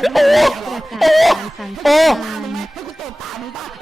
โอ้โอ้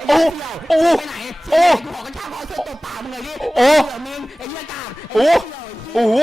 โอ้โอ้โอ้โอ้โอ้โอ้โอ้โห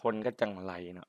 คนก็จังไรเนาะ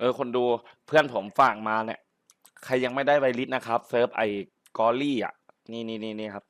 เออคนดูเพื่อนผมฝากมาเนี่ย ใครยังไม่ได้ไวลิสนะครับ เซิร์ฟไอ้กอลี่อะ นี่นี่นี่นี่ครับ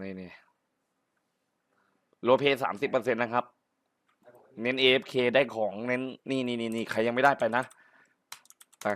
นี่นี่โลเพสามสิบเปอร์เซ็นต์นะครับ เน้น AFK ได้ของเน้น นี่นี่นี่นี่ใครยังไม่ได้ไปนะไป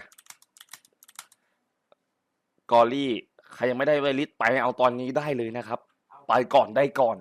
กอลี่ ใครยังไม่ได้ไวลิสไปเอาตอนนี้ได้เลยนะครับ ไปก่อนได้ก่อน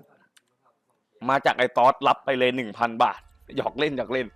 มาจากไอตอสรับไปเลยหนึ่งพันบาท หยอกเล่นหยอกเล่น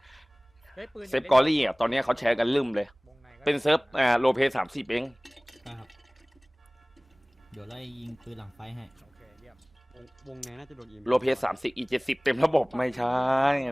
เซิร์ฟกอรี่อะตอนนี้เขาแชร์กันลืมเลยวงในก็เป็นเซิร์ฟอ่าโลเพสามสิบเองนะครับเดี๋ยวไล่ยิงปืนหลังไฟให้โอเคเยี่ยมวงวงในน่าจะโดนอีโลเพสามสิบอีเจ็ดสิบเต็มระบบไม่ใช่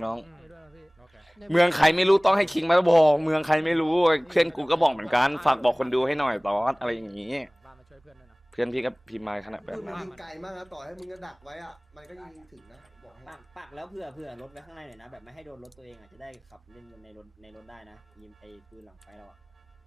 น้องอืมด้วยนะพี่โอเคเมืองใครไม่รู้ต้องให้คิงมาบอก เมืองใครไม่รู้เพื่อนกูก็บอกเหมือนกัน ฝากบอกคนดูให้หน่อยตอนอะไรอย่างงี้บ้านมาช่วยเพื่อนด้วยนะเพื่อนพี่ก็พิมพ์มาขนาดแบบคือมันนั้นยิงไกลมากนะต่อให้มึงจะดักไว้อะมันก็ยิงถึงนะบอกให้ปักปักแล้วเผื่อเผื่อรถไว้ข้างในหน่อยนะ แบบไม่ให้โดนรถตัวเองอะจะได้ขับเล่นในรถในรถได้นะยิงไอ้ปืนหลังไฟเราอะ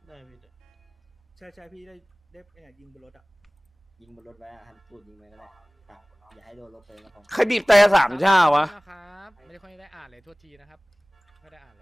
ได้พี่ใช่ใช่พี่ได้ได้เนี่ยยิงบนรถอะยิงบนรถไว้อะหันตูดยิงไว้ก็ได้ปักอย่าให้โดนรถตัวเองก็พอ ใครบีบแต่สามชาวะนะครับ ไม่ได้ค่อยได้อ่านเลยโทษทีนะครับ ไม่ได้อ่านเลย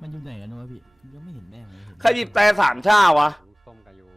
มันอยู่ไหนกันวะพี่ยังไม่เห็นแม่งเลยเห็นใครบีบแต่สามชาวะอยู่ส้มกับอยู่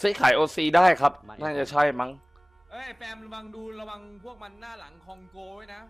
ซื้อขายโอซีได้ครับ น่าจะใช่มั้ง เอ้ยแฟมระวังดูระวังพวกมันหน้าหลังคองโกไว้นะ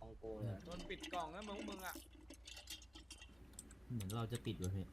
คองโกเลยอะโดนปิดกล่องนะมึงมึงอะเหมือนเราจะติดวะพี่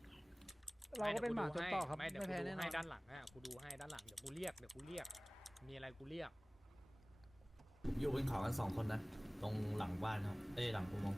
เราก็เป็นหมาจนต่อครับไม่ไม่เดี๋ยวแพ้กูดูแน่นอให้นด้านหลังอะกูดูให้ด้านหลังเดี๋ยวกูเรียกเดี๋ยวกูเรียก มีอะไรกูเรียกอยู่บนเขากันสองคนนะ ตรงหลังบ้านครับ เอ้ยหลังอุโมง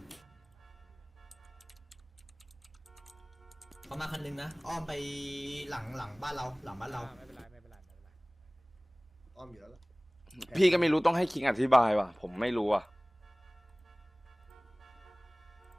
เขามาคันนึงนะ อ้อมไปหลังหลังบ้านเรา หลังบ้านเรา ไม่เป็นไรไม่เป็นไรไม่เป็นไรอ้อมอยู่แล้วล่ะพี่ก็ไม่รู้ต้องให้คิงอธิบายว่ะ ผมไม่รู้อะ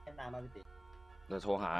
แค่ตามมาพี่ติเดี๋ยวโทรหา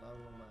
เราลงมา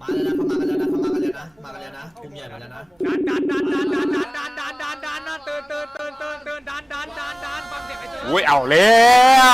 มาแล้วนะเขามากันแล้วนะเขามากันแล้วนะ มากันแล้วนะกลุ่มใหญ่มาแล้วนะดันดันดันดันดันดันดันดันดันดันดันตื่นตื่นตื่นตื่นตื่นดันดันดันดันฟังเสียงไอ้เจ้าอุ้ยเอาแล้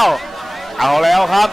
ว เอาแล้วครับ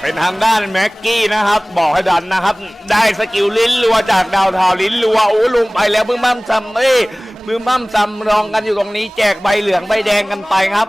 เป็นทางด้านแม็กกี้นะครับ บอกให้ดันนะครับ ได้สกิลลิ้นรัวจากดาวเทาวลิ้นรัวโอ้ลงไปแล้วพึ่งบ้ามจำเอ้ยพึ่งบ้ามจำรองกันอยู่ตรงนี้ แจกใบเหลืองใบแดงกันไปครับ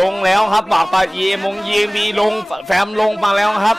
ลงแล้วครับบากปาเยมงยีมีลงแฟมลงมาแล้วครับ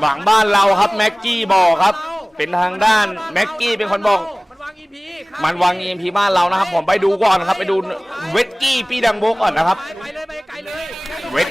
หวังบ้านเราครับแม็กกี้บอกครับ เป็นทางด้านแม็กกี้เป็นคนบอก มันวางอีพีมันวาง EMP บ้านเรานะครับ ผมไปดูก่อนครับ ไปดูเวสกี้ปีดังโบกก่อนนะครับ ไปเลยไปไกลเลยเวท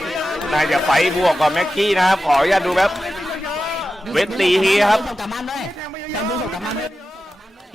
นายจะไฟบวกกับแม็กกี้นะครับ ขออนุญาตดูแบบเวทตีทีครับ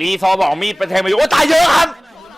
รีซอร์บอกมีดไปแทงไปอยู่โอ้ตายเยอะครับ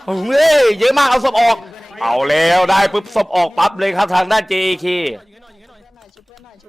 เฮ้ยเยอะมากเอาศพออก เอาแล้วได้ปุ๊บศพออกปั๊บเลยครับ ทางด้าน JK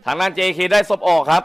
ทางด้าน JK ได้ศพออกครับ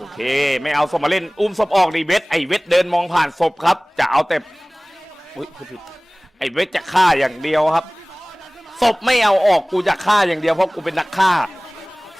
โอเค ไม่เอาศพมาเล่น อุ้มศพออกดิเวทไอเวทเดินมองผ่านศพครับ จะเอาแต่อุ้ยผิดไอเวทจะฆ่าอย่างเดียวครับศพไม่เอาออกกูจะฆ่าอย่างเดียวเพราะกูเป็นนักฆ่า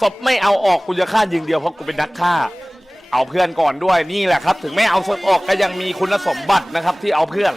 ศพไม่เอาออกกูจะฆ่าอย่างเดียวเพราะกูเป็นนักฆ่า เอาเพื่อนก่อนด้วยนี่แหละครับ ถึงไม่เอาศพออกก็ยังมีคุณสมบัตินะครับ ที่เอาเพื่อน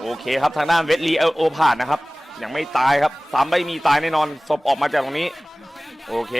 โอเคครับทางด้านเวทลีเอโอผ่านนะครับ ยังไม่ตายครับสามไม่มีตายแน่นอนศพออกมาจากตรงนี้ โอเค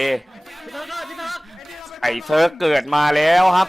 ไอเซิร์กเกิดมาแล้วครับ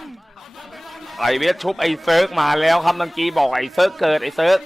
ไอเวทชุบไอเซิร์กมาแล้วครับเมื่อกี้บอกไอเซิร์กเกิดไอเซิร์ก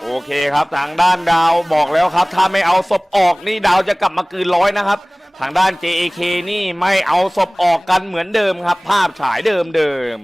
โอเคครับทางด้านดาวบอกแล้วครับ ถ้าไม่เอาศพออกนี่ดาวจะกลับมาคืนร้อยนะครับ ทางด้าน JAK นี่ไม่เอาศพออกกันเหมือนเดิมครับ ภาพฉายเดิมเดิม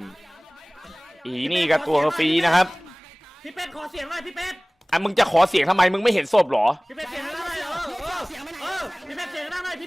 ๆอีนี่กับตัวฟรีนะครับพี่เป็ดขอเสียงหน่อยพี่เป็ดอะมึงจะขอเสียงทำไมมึงไม่เห็นศพเหรอพี่เป็ดเสียงได้ไหมเออเออเอ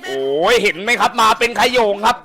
โอ้ยเห็นไหมครับ มาเป็นขโยงครับ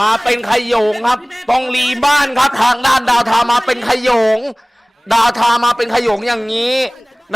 มาเป็นขโยงครับ ต้องรีบ้านครับ ทางด้านดาวทามาเป็นขโยง ดาวทามาเป็นขโยงอย่างนี้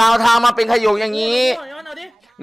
ดาวทามาเป็นขโยงอย่างนี้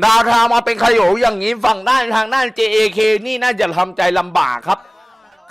ดาวทามาเป็นขยโยอย่างนี้ ฝั่งด้านทางด้าน JAK นี่น่าจะทำใจลำบากครับ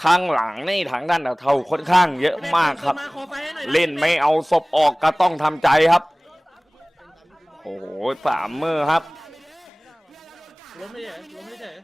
ข้างหลังนี่ทางด้านดาวเทาค่อนข้างเยอะมากครับ เล่นไม่เอาศพออกก็ต้องทำใจครับ โอ้โหสามมือครับ ล้มไม่เฉยล้มไม่เฉย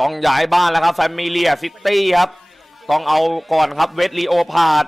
ต้องย้ายบ้านแล้วครับแฟมิเลียซิตี้ครับ ต้องเอาก่อนครับเวทลีโอพาด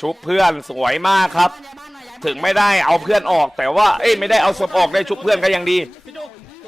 ชุบเพื่อนสวยมากครับ ถึงไม่ได้เอาเพื่อนออก แต่ว่าเอ้ยไม่ได้เอาศพออกได้ชุบเพื่อนก็ยังดี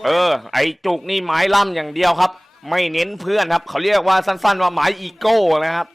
เออ ไอจุกนี่ไม้ล่ำอย่างเดียวครับ ไม่เน้นเพื่อนครับ เขาเรียกว่าสั้นๆว่าไม้อีโก้นะครับ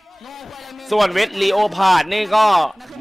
ส่วนเวทลีโอพาดนี่ก็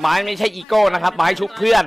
ไม้ไม่ใช่อีโก้นะครับไม้ชุบเพื่อน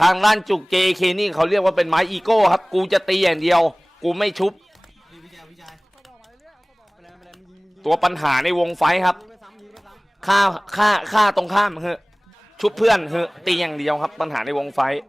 ทางด้านจุก JK นี่เขาเรียกว่าเป็นไม้อีโก้ครับ กูจะตีอย่างเดียว กูไม่ชุบพี่พี่ชายพี่ชายตัวปัญหาในวงไฟท์ครับฆ่าฆ่าฆ่าตรงข้ามเฮอะชุบเพื่อนเฮอะตีอย่างเดียวครับ ปัญหาในวงไฟท์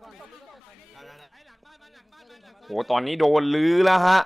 โหตอนนี้โดนลื้อแล้วฮะ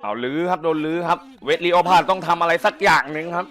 เอาลื้อครับโดนลื้อครับ เวทลีโอพาดต้องทำอะไรสักอย่างหนึ่งครับ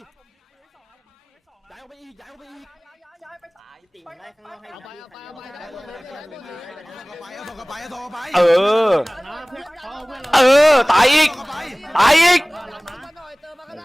ติ่งได้ข้างนอกให้เอาไปเอาไปเอาไปเอาไปเอาส่งกระไปเอาส่งกระไปเออ เออ ตายอีก ตายอีก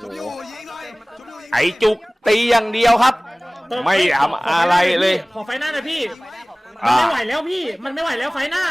ชุบอยู่ยิงหน่อยชุบอยู่ยิงไอจุกตีอย่างเดียวครับ ไม่ทำอะไรเลย ขอไฟหน้าหน่อยพี่มันอ่า ไม่ไหวแล้วพี่ มันไม่ไหวแล้วไฟหน้า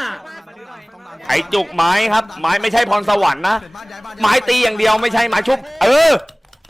ไอจุกไม้ครับ ไม้ไม่ใช่พรสวรรค์นะ เสร็จบ้านย้ายบ้านไม้ตีอย่างเดียวไม่ใช่ไม้ชุบ เออ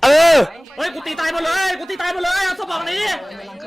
เออ เฮ้ย กูตีตายหมดเลย กูตีตายหมดเลยเอาสมองนี้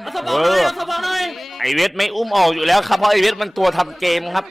เอาสมองหน่อยเอาสมองหน่อยไอเวทไม่อุ้มออกอยู่แล้วครับเพราะไอเวทมันตัวทำเกมครับ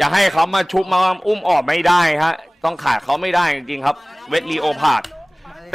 จะให้เขามาชุบมาอุ้มออกไม่ได้ฮะต้องขาดเขาไม่ได้จริงๆครับ เวทลีโอพาด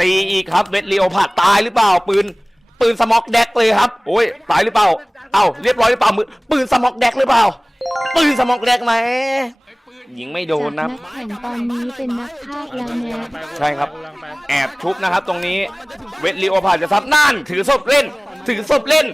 ตีอีกครับเวทลีโอพาดตายหรือเปล่าปืน ปืนสมอกแดกเลยครับโอ้ยตายหรือเปล่า เอ้าเรียบร้อยหรือเปล่ามือปืนสมอกแดกหรือเปล่า ปืนสมอกแดกไหม ยิงไม่โดนนะจากนักแข่งตอนนี้เป็นนักพากย์แล้วนะใช่ครับ แอบชุบนะครับตรงนี้เวทลีโอพาดจะซับนั่นถือศพเล่น ถือศพเล่น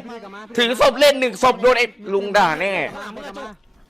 ถือศพเล่นหนึ่งศพโดนไอ้ลุงด่าแน่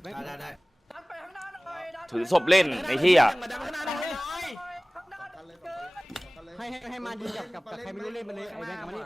ได้ได้ได้ถือศพเล่นไอ้เหี้ยให้ให้ให้มาดีกับกับกับใครไม่รู้เล่นมาเลยไอ้แบงค์กับมันนี่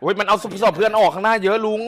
โอ้ยมันเอาศพเพื่อนออกข้างหน้าเยอะลุง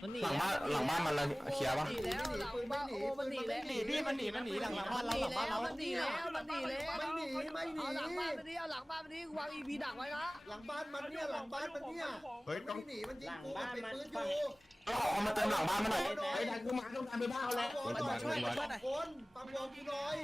หลังบ้านหลังบ้านมันเคลียร์ปะมันหนีมันหนีพี่มันหนีมันหนีหลังบ้านเราหลังบ้านเรามันหนีแล้วมันหนีแล้วไม่หนีไม่หนีหลังบ้านมันนี่หลังบ้านมันนี่วางอีพีดักไว้นะหลังบ้านมันเนี่ยหลังบ้านมันเนี่ยเฮ้ยต้องหนีมันยิงกูมันเป็นปืนอยู่เอามาเติมหลังบ้านมันหน่อยไอ้ดันกูมาต้องทำไปบ้าแล้วมาช่วยสองคนฟังวอลกูหน่อย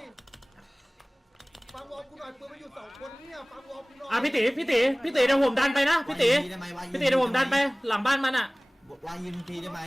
ฟังวอลกูหน่อยปืนมันอยู่สองคนเนี่ยฟังวอลกูหน่อยอะพี่ตีพี่ตีพี่ตีเดี๋ยวผมดันไปนะพี่ตีได้ไหมพี่ตีเดี๋ยวผมดันไปหลังบ้านมันอะ วางยิงพีได้ไหม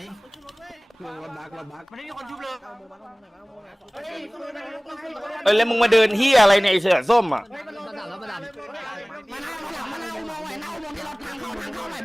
เอ้ยแล้วมึงมาเดินเหี้ยอะไรในยไอ้เสือส้มอะ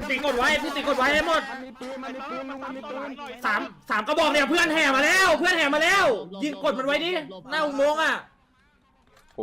พี่ตีกดไว้พี่ตีกดไว้ให้หมดมีปืนมันมีปืนลุงมันมีปืนสามสามกระบอกเนี่ยเพื่อนแห่มาแล้ว เพื่อนแห่มาแล้ว ยิงกดมันไว้ดิหน้าอุโมงค์อะโอ้โห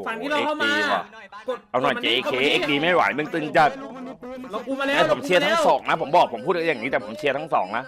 ฝั่งที่เราเข้ามา XD ว่ะกดเอาหน่อยกดมัน JK กดมัน XD ไม่ไหวมึงตึงจัดลุงมันมีปืนเรากูมาแล้วแต่ผมเชียร์ทั้งสองนะ ผมบอกผมพูดอย่างนี้แต่ผมเชียร์ทั้งสองนะ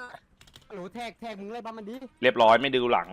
หนูแทกแทกมึงเลยบ้ามันดีเรียบร้อยไม่ดูหลัง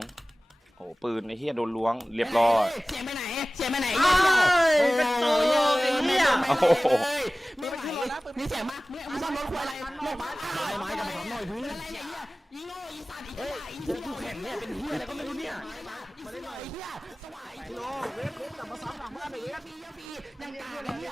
โอ้โหปืนไอ้เหี้ยโดนล้วงเรียบร้อยเอ้ยเป็นโตไอ้เหี้ยโอ้โหมี เสียงมามึงมึงซ่อมรถควายอะไรโลกบ้านไม้ไม้กันไปหน่อยพี่เฮ้ยกูแข็งเนี่ยเป็นเฮียอะไรก็ไม่รู้เนี่ย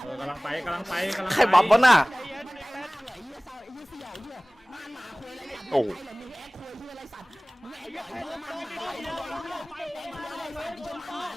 เออกำลังไปกำลังไปกำลังไปใครบัฟวะน่ะโอ้โห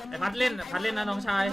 ไอ้พัดเล่นพัดเล่นนะน้องชาย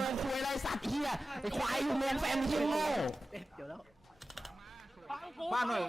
บ้านหน่อย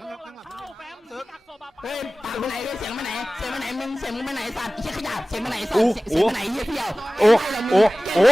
เฮ้ยปากไปไหนเสียงไปไหน เสียงไปไหน มึง เสียงมึงไปไหนสัตว์เหี้ยขยะเสียงไปไหนสัตอู้ว์เสียงไปไหนเหี้ยเที่ยวโอ้โอ้โอ้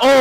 โอ้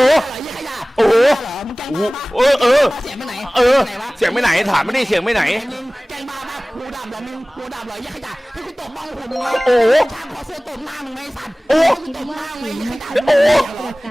เหี้ยขยะโอ้โหเหรอมึงแกล้งโอ้โหบ้าเออเออเสียงไปไหน เออไหนวะเสียงไปไหน ถามไม่ได้เสียงไปไหนมึงแกล้งบ้าป่ะหูดับเหรอมึงหูดับเหรอเหี้ยขยะให้กูตบบ้องหูมึงโอ้โหช่างขอเสื้อตบหน้ามึงไหมสัตว์โอ้ให้กูตบหน้ามึงไหมเหี้ยขยะโอ้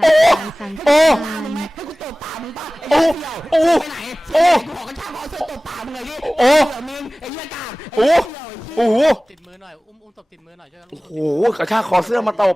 ประกาศการสังโอ้ฆทานให้กูตบปากมึงป่ะโอ้ไอ้เหี้ยเที่ยวโอ้ไปไหนโอ้ โอ้เดี๋ยวมึงไอ้เหี้ยกากโอ้โอ้โหติดมือหน่อย อุ้มอุ้มตบติดมือหน่อยช่วยกันโอ้โหกระชากคอเสื้อมาตบ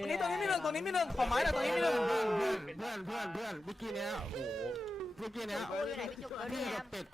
ตรงนี้ตรงนี้มีหนึ่งตรงนี้มีหนึ่งของไม้น่ะตรงนี้มีหนึ่งเพื่อนเพื่อนเพื่อนเพื่อนเมื่อกี้เนี้ยโอ้โหเมื่อกี้เนี้ยพี่กับเป็ด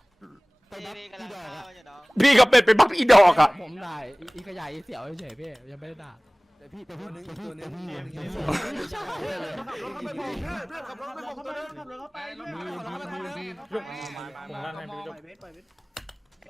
ไปบัฟอีดอกอะพี่กับเป็ดไปบัฟอีดอกอะผมด่าอีกระยายเสียวเฉยพี่ยังไม่ได้ด่าแต่พี่แต่พี่แต่พี่แต่พี่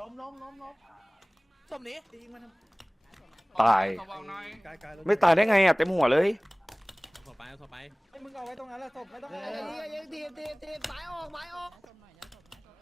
ขับรถไปบอกตัวนึงขับรถเข้าไปผมลั่นให้พี่จุกล้มล้มล้มล้มศพนี้ตายไม่ตายได้ไงอะเต็มหัวเลยมึงเอาไว้ตรงนั้นแหละศพไม่ต้องอะไรยังทีทีทีไม้ออกไม้ออก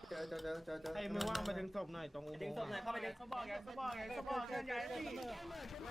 เจอเจอเจอเจอเจอไอ้มือว่างมาดึงศพหน่อยตรงดึงศพหน่อยเข้าไปดึงเขาบอกไงเขาบอกไงเขาบอกย้ายที่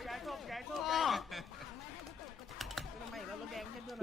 ย้ายศพย้ายศพ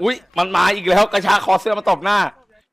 อุ้ยมันมาอีกแล้วกระชากคอเสื้อมาตบหน้า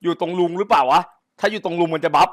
อยู่ตรงลุงหรือเปล่าวะ ถ้าอยู่ตรงลุงมันจะบัฟ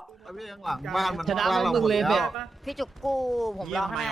หลังบ้านมันชนะมึงเลยเบ็ดพี่จุกกู้ผมรอให้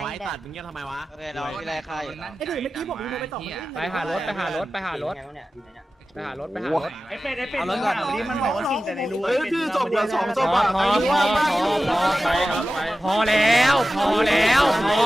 มึงเงียบทำไมวะโอเคเราไม่ไรใครไอ้ถึงเมื่อกี้ผมดูไปสองไปหารถไปหารถไปหารถไงวะเนี่ยอยู่ไหนเนี่ยไปหารถไปหารถไอ้เป็ดไอ้เป็ดเอารถก่อนนี่มันบอกว่าสิ่งแต่ในรูเฮ้ยพี่ศพเหลือสองศพพออะพอพอพอพอไปครับไปพอแล้ว พอแล้วพอ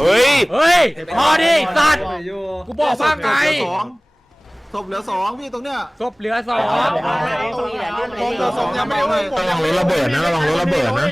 เฮ้ยเฮ้ยพอดิสัตว์กูบอกว่าไง ศพเหลือสองพี่ตรงเนี้ยศพเหลือสองศพเหลือสองยังไม่ได้เว้ยระวังรถระเบิดนะระวังรถระเบิดนะ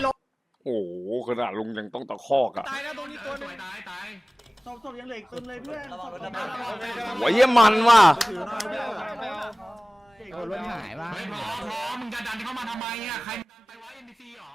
โอ้โหขนาดลุงยังต้องตะคอกอะตายนะตรงนี้ตัวนึงตายตายศพศพยังเหลืออีกตึมเลยเพื่อนหัวเยี่ยมันว่ะถือหน่อยไม่เอาไม่เอาโอ้รถหายว่ะมึงจะดันเข้ามาทำไมอะใครดันไปไว้ NPC หรอ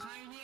ใครเนี่ย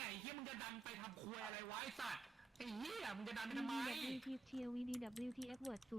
อ้เหี้ยมึงจะดันไปทำไม WT เชียร์ VDWTF Word 02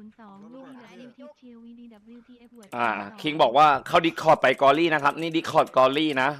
VDWT เชียร์ VDWTF Word อ่า คิงบอกว่าเข้าดิคอร์ดไปกอรี่นะครับ นี่ดิคอร์ดกอรี่นะ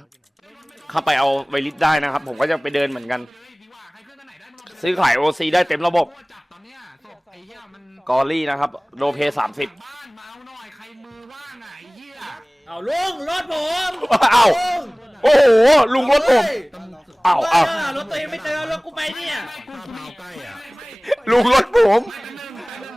เข้าไปเอาไวลิสได้นะครับ ผมก็จะไปเดินเหมือนกัน ซื้อขายโอซีได้เต็มระบบจับตอนเนี้ยศพไอ้เหี้ยมันกอรี่นะครับโลเพสามสิบบ้านมาเอาหน่อยใครมือว่างอะไอ้เหี้ยเอาลุงรถผมอ้าว โอ้โหลุงรถผมอ้าวอ้าวรถตัวเองไม่เจอรถกูไปเนี่ยลุงรถผม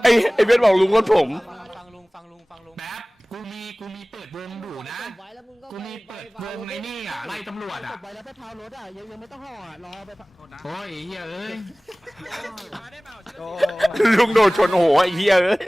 ไอ้ไอ้เบสบอกลุงรถผมฟังลุงฟังลุงฟังลุงแบบกูมีกูมีเปิดวงดูนะกูมีเปิดวงในนี่อะไล่ตำรวจอะไว้แล้วไปพาวรถอะยังยังไม่ต้องห่ออะรอไปโอ้ยไอ้เหี้ยเอ้ยลุงโดนชนโอ้โหไอ้เหี้ยเอ้ย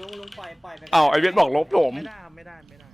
ลุงลุงปล่อยปล่อยไปอ้าวไอ้เบสบอกลบผมไม่ได้ไม่ได้ไม่ได้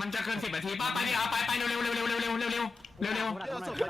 มันจะเกินสิบนาทีป่ะไปดิเอาไปไปเร็วเร็วเร็วเร็วเร็วเร็วเร็วเร็วเร็วเร็ว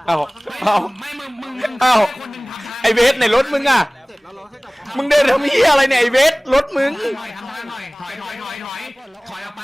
อ้าวไม่อ้าวไม่มึงมึงมึงอ้าวคนหนึ่งทำทางไอ้เบสในรถมึงอะเสร็จแล้วเราให้กลับมึงเดินทำเหี้ยอะไรเนี่ยไอ้เบสรถมึง ถอยทำทางหน่อยถอยถอยถอยถอยถอยออกไป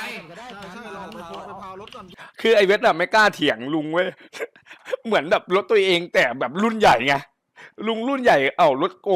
ใช่เราไปพาวไปพาวรถก่อนคือไอ้เวทอะไม่กล้าเถียงลุงเว้ย เหมือนแบบรถตัวเองแต่แบบรุ่นใหญ่ไง ลุงรุ่นใหญ่ เอ้ารถโก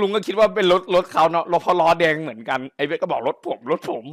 ลุงก็คิดว่าเป็นรถรถเขาเนาะรถพอล้อแดงเหมือนกัน ไอ้เวทก็บอกรถผมรถผม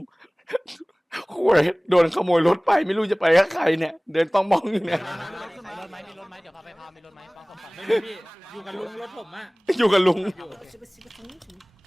โอ้ยโดนขโมยรถไปไม่รู้จะไปกับใครเนี่ย เดินต้องมองอยู่เนี่ยรถไหมมีรถไหมเดี๋ยวพาไปพามีรถไหมฟังสมบัติพี่อยู่กับลุงรถผมอะอยู่กับลุง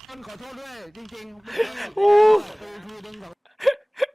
คนขอโทษด้วย จริงๆโอ้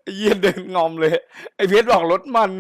ไอ้เยี่ยเดินงอมเลย ไอ้เพชรบอกรถมัน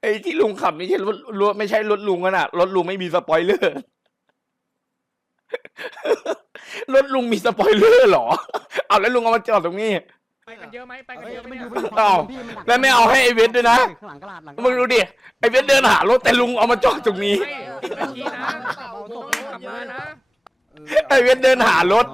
ไอ้ที่ลุงขับไม่ใช่รถรถไม่ใช่รถลุงอะน่ะรถลุงไม่มีสปอยเลอร์ รถลุงมีสปอยเลอร์เหรอ เอาแล้วลุงเอามาจอดตรงนี้ ไปกันเยอะไหมไปกันเยอะไหมเนี่ยอ้าวแล้วไม่เอาให้ไอ้เวทด้วยนะ ข้างหลังกระดาษหลังมึงดูดิ ไอ้เวทเดินหารถแต่ลุงเอามาจอดตรงนี้ ไม่สิบนาทีนะต้องรีบกลับมานะไอ้เวทเดินหารถ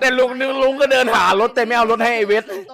แต่ลุงนึงลุงก็เดินหารถแต่ไม่เอารถให้ไอ้เวท ต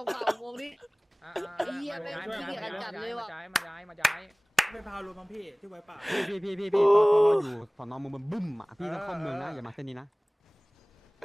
รถมั้งพี่ที่ไว้ป่าพี่พี่พี่พี่พี่ตอนตอนเราอยู่สอนอมึงมันบึ้มอะพี่ต้องเข้าเมืองนะอย่ามาเส้นนี้นะ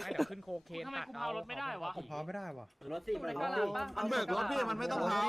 ไม่เดี๋ยวขึ้นโคเคนตัดเอารถไม่ได้วะผมพาไม่ได้ว่ะรถสิรถสิมันเบิกรถพี่มันไม่ต้องพาว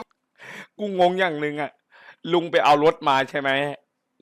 กูงงอย่างหนึ่งอะลุงไปเอารถมาใช่ไหม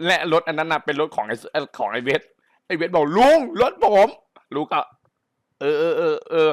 และรถอันนั้นน่ะเป็นรถของไอ้เอ่อของไอ้เวทไอ้เวทบอกลุงรถผมลุงก็เออเออเออเออ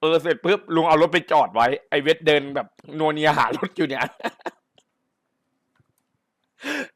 เออเสร็จปุ๊บลุงเอารถไปจอดไว้ไอ้เวทเดินแบบนัวเนียหารถอยู่เนี่ย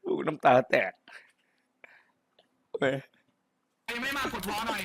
กู น้ำตาแตกเว้ยยังไม่มากดวอหน่อย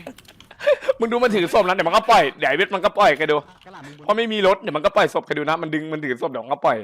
มึงดูมันถือศพแล้วเดี๋ยวมันก็ปล่อยเดี๋ยวไอ้เวทมันก็ปล่อยแกันดูกระดาษมึงบนเพราะไม่มีรถเดี๋ยวมันก็ปล่อยศพแกันดูนะมันดึงมันถือศพเดี๋ยวมันก็ปล่อย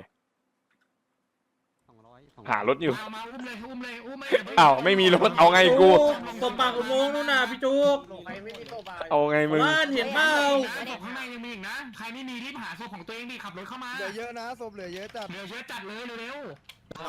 สองร้อยสองหารถอยู่มามาอุ้มเลยอุ้มเลยอุ้มเลยอ้าวไม่มีรถเอาไงกู ตบปากอุโมงค์นู่นน่ะพี่จุกเอาไงมึง บ้านเห็นเปล่าศพข้างในยังมีอีกนะ ใครไม่มีรีบหาศพของตัวเองดิขับรถเข้ามาเหลือเยอะนะศพเหลือเยอะจัดเดี๋ยวเยอะจัดเลยเร็ว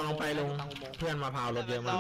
ลงไปลงเพื่อนมาพาวรถเยอะมาก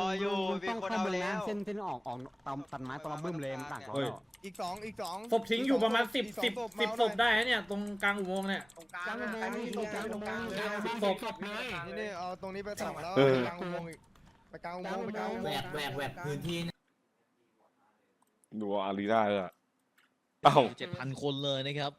ต้องเข้าเมืองนะเส้นเส้นออกออกตามตัดไม้ตอนเราบึ้มเลยมันต่างกันอีกสองอีกสองศพทิ้งอยู่ประมาณสิบสิบสิบศพได้นะเนี่ยตรงกลางอุโมงค์เนี่ยกลางอุโมงค์ตรงกลางตรงกลางสิบศพนี่นี่เอาตรงนี้ไปสองแล้วเออกลางอุโมงค์อีกไปกลางอุโมงค์ไปกลางอุโมแหวงค์กแหวกแหวกพื้นที่นะดูอารีนาเลยอะเอ้า เจ็ดพันคนเลยนะครับ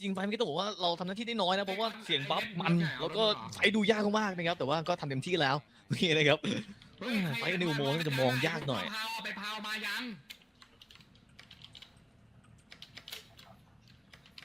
จริงไปไม่ต้องบอกว่าเราทำหน้าที่ได้น้อยนะเพราะว่าเสียงบัฟมันแล้วก็ใช้ดูยากมากๆนะครับ แต่ว่าก็ทำเต็มที่แล้วนี่นะครับไปกันในอุโมงค์นี่มันจะมองยากหน่อยพาวไปพาวมายัง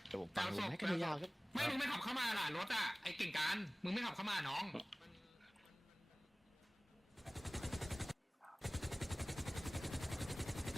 แต่ผมฟังลมแม็กกันยาวๆครับไม่มึงไม่ขับเข้ามาล่ะรถอะไอ้เก่งการมึงไม่ขับเข้ามาน้อง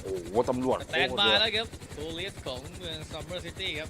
โอ้โหตำรวจโคแตตนรมาเยอะแล้วครับตัวลิสของเมืองซัมเมอร์ซิตี้ครับ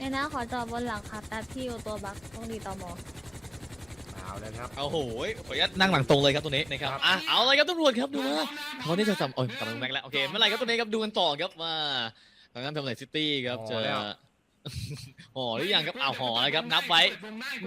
เนี่ยนะขอจอดบนหลังคาแป๊บที่โอตัวบักต้องดีต่อมอเอาโหยขออนุญาตนั่งหลังตรงเลยครับตัวนี้นะครับ อะเอาเลยครับตำรวจครับดูนะเขาเนี่ยจะจำโอ้ยกำลังแม็กแล้วโอเคเมื่อไหร่ครับตัวนี้ครับดูกันต่อครับว่าทางด้านทำไหนซิตี้ครับจะห่อหรือยังครับอ้าวห่อแล้วครับนับไว้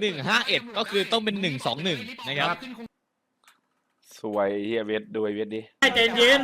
หนึ่งห้าเอ็ดก็คือต้องเป็นหนึ่งสองหนึ่งนะครับ สวยเฮียเวทดูไอเวทดิใจเย็น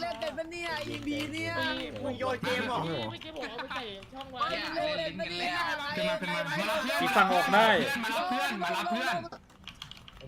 เล่นเป็นปะเนี่ยอีบีเนี่ยมึงโยนเกมหรอเล่นเป็นปะเนี่ยขึ้นมาขึ้นมามารับเพื่อนอีกฝั่งออกได้มารับเพื่อนมารับเพื่อน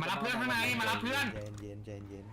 มารับเพื่อนข้างในมารับเพื่อนเย็นเย็นเย็น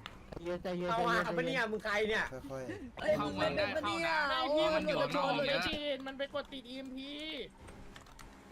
เอามาเอาไปเนี่ยมึงใครเนี่ยค่อยเอ้ยมึงเล่นเป็นปะเนี่ยโอ้ยมันโดนชนเลยมันไปกดติด EMP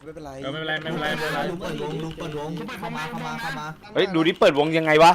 ไม่เป็นไรไม่เป็นไรไม่เป็นไรไม่เป็นไรลุงเปิดวงลุงเปิดวงเข้ามาเข้ามาเข้ามาเฮ้ยดูดิเปิดวงยังไงวะ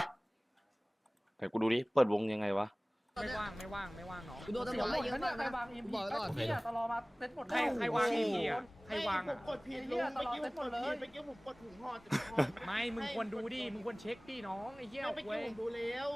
ไหนกูดูดิเปิดวงยังไงวะไม่ว่างไม่ว่างไม่ว่างน้องกูโดนตำรวจไล่เยอะมากนะ กูบอกไว้ก่อนใครใครวาง EMP อะใครวางอะกดผิดลุงเมื่อกี้ผมกดผิดเมื่อกี้ผมกดถุงห่อจุดห่อไม่มึงควรดูดิมึงควรเช็คดิน้องไอ้เหี้ยเมื่อเว้กี้ยผมดูแล้ว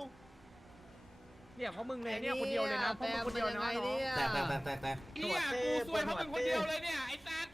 เนี่ยเพราะมึงเลยเนี่ยคนเดียวเลยนะเพราะมึงคนเดียวนะน้องแตกแตกแตกแตกแตกเนี่ยกูซวยเพราะมึงคนเดียวเลยเนี่ยไอ้แซด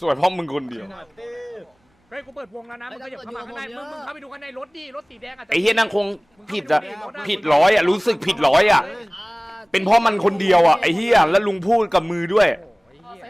สวยเพราะมึงคนเดียว เฮ้ยกูเปิดวงแล้วนะมึงก็อย่าเข้ามาข้างในมึงมึงเข้าไปดูข้างในรถดิรถสีแดงอาจจะไอ้เฮียนั่งคงผิดอะผิดร้อยอะรู้สึกผิดร้อยอะเป็นเพราะมันคนเดียวอะไอ้เฮียแล้วลุงพูดกับมือด้วยโอ้ยเหี้ย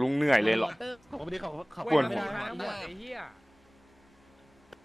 ลุงเหนื่อยเลยเหรอ ผมไม่ได้เขาเขาควรไม่ได้ทั้งหมดไอ้เหี้ย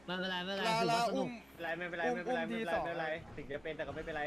ไม่เป็นไรไม่เป็นไรลาถือลาว่าสนุอุ้กมไม่เป็นไรไม่เป็นไรไม่เป็นไรไม่เป็นไรไม่เป็นไรถึงจะเป็นแต่ก็ไม่เป็นไร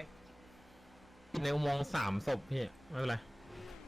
ในอุโมงค์สามศพพี่ไม่เป็นไร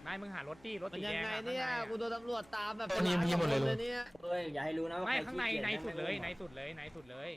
ไม่มึงหารถดิรถมันสียังแดงไงอะเนี่ยข้างในกูอะโดนตำรวจตามแบบตอนนี้มีหมดเลยลุง เนี่ย เฮ้ย อย่าให้รู้นะว่าไม่ใครข้างในขี้ในเกียจสุดเลยในสุดเลยในสุดเลย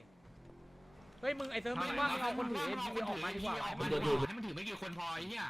เฮ้ยมึงไอ้เซิร์ฟมึงว่ามึงเอาคนถือ EMP ออกมาดีกว่ามันถือมันถือไม่กี่คนพอไอ้เนี่ย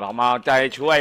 เรามาเอาใจช่วย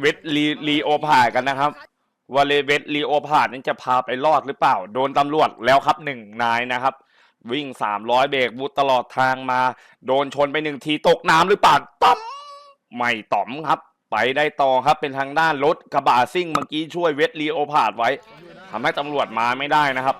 เวทลีลีโอพาดกันนะครับ ว่าเลเวทลีโอพาดนั้นจะพาไปรอดหรือเปล่า โดนตำรวจแล้วครับหนึ่งนายนะครับ วิ่งสามร้อยเบรกบูตตลอดทางมา โดนชนไปหนึ่งทีตกน้ำหรือเปล่าต้อมไม่ต่อมครับ ไปได้ต่อครับเป็นทางด้านรถกระบะซิ่งเมื่อกี้ช่วยเวทลีโอพาดไว้ทำให้ตำรวจมาไม่ได้นะครับ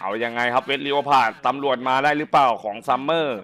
เอายังไงครับเวทลีโอพาดตำรวจมาได้หรือเปล่าของซัมเมอร์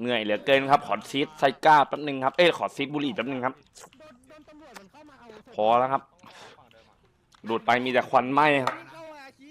เหนื่อยเหลือเกินครับ ขอซีดไซก้าแป๊บนึงครับเอ้ขอซีดบุหรี่แป๊บนึงครับ พอแล้วครับดูดไปมีแต่ควันไหมครับ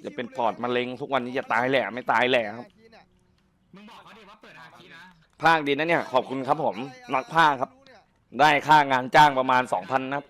จะเป็นปอดมะเร็งทุกวันนี้จะตายแหละไม่ตายแหละครับ ภาคดีนะเนี่ย ขอบคุณครับผมนักภาคครับ ได้ค่างานจ้างประมาณสองพันนะครับ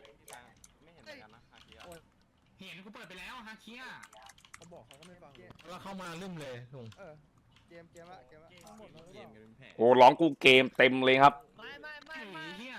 เห็นกูเปิดไปแล้วฮาคิอะแล้วเข้ามาลืมเลยลุงเกมเกมละเกมละโอ้ร้องกูเกมเต็มเลยครับ ไม่ไม่ไม่ไอ้ไม่เหี้ย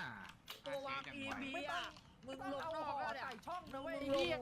ตัววาง EMB อะมึงลงนอกปะเนี่ยช่องนะเว้ยไอ้เหี้ย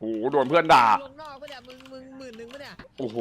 โอ้โหโดนเพื่อนด่า ลงนอกปะเนี่ยมึงมึงหมื่นหนึ่งปะเนี่ยโอ้โห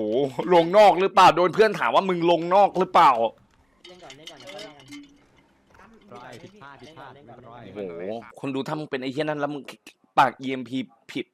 ลงนอกหรือเปล่า โดนเพื่อนถามว่ามึงลงนอกหรือเปล่าเล่นก่อนเล่นก่อนเดี๋ยวค่อยว่ากันร้อยผิดพลาดผิดพลาดเล่นก่อนร้อย โอ้โหคนดูถ้ามึงเป็นไอ้เหี้ยนั้นแล้วมึงปาก EMP ผิด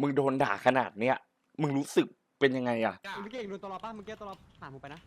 มึงโดนด่าขนาดเนี้ย มึงรู้สึกเป็นยังไงอะพี่เก่งดูตลอดป้าเมื่อกี้ตลอดผ่านผมไปนะ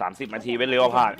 สามสิบนาทีไปเร็วผ่าน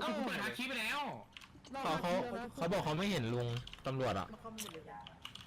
เอ้ากูเปิดฮาคิไปแล้วเขาเขาเขาบอกเขาไม่เห็นลุงตำรวจอะ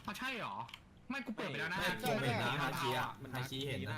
เขาใช่หรอ ไม่กูเปิดไปแล้วนะไม่ผมเห็นนะฮาคีอะฮาคีเห็นนะ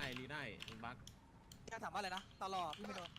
แค่ถามว่าอะไรนะตลอดพี่ไม่โดน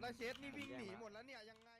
แล้เชฟนี่วิ่งหนีหมดแล้วเนี่ยยังไง